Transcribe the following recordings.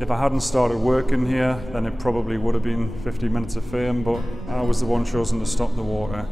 If I hadn't started working here, then it probably would have been 50 minutes of fame, but I was the one chosen to stop the water.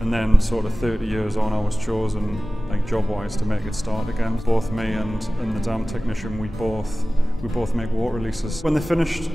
And then sort of 30 years on, I was chosen, like job-wise, to make it start again. Both me and, and the dam technician, we both we both make water releases. When they finished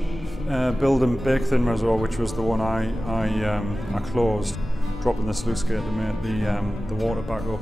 uh, building Bakethin Reservoir, which was the one I, I, um, I closed, dropping the sluice gate to make the, um, the water back up,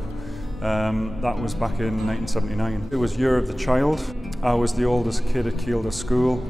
um, that was back in 1979. It was Year of the Child. I was the oldest kid at Kielder School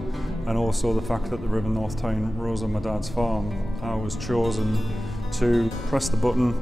and also the fact that the River North Tyne rose on my dad's farm. I was chosen to press the button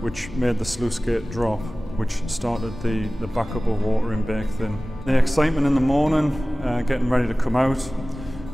which made the sluice gate drop which started the, the backup of water in Bakethin. The excitement in the morning, uh, getting ready to come out.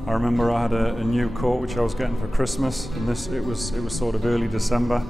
I remember I had a, a new coat which I was getting for Christmas and this it was it was sort of early December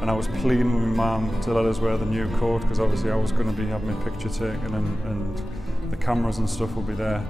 and I was pleading with my mum to let us wear the new coat because obviously I was going to be having a picture taken and, and the cameras and stuff would be there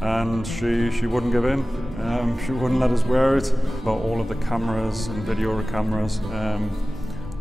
and she, she wouldn't give in. Um, she wouldn't let us wear it. But all of the cameras and video cameras, um,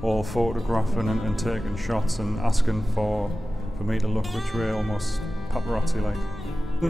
all photographing and, and, taking shots and asking for, for me to look which way, almost paparazzi like.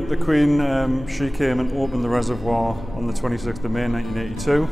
The Queen, um, she came and opened the reservoir on the 26th of May 1982.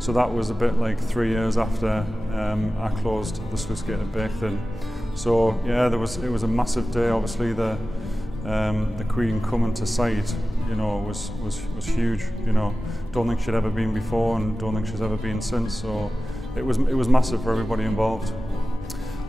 So that was a bit like three years after um, I closed the sluice gate at Bakethin. So yeah, there was it was a massive day. Obviously, the um, the Queen coming to sight, you know, was, was, was huge. You know, don't think she'd ever been before and don't think she's ever been since. So it was, it was massive for everybody involved.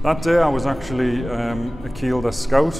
That day I was actually um, a Kielder scout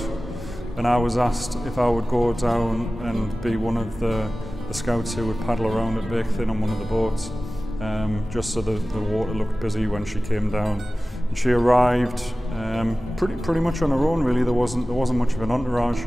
and I was asked if I would go down and be one of the, the scouts who would paddle around at Bakethin on one of the boats. Um, just so the, water looked busy when she came down. And she arrived um, pretty, pretty much on her own really, there wasn't, there wasn't much of an entourage.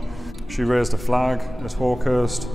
She raised a flag at Hawkhirst,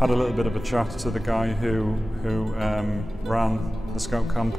had a little bit of a chat to the guy who, who um, ran the scout camp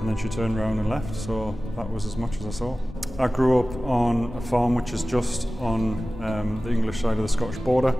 and then she turned around and left so that was as much as I saw. I grew up on a farm which is just on um, the English side of the Scottish border.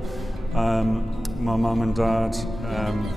Um, my mum and dad um,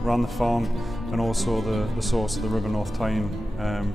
ran the farm and also the, the source of the River North Tyne um,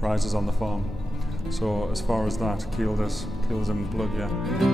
rises on the farm. So as far as that, Kielder's, Kielder's in blood, yeah.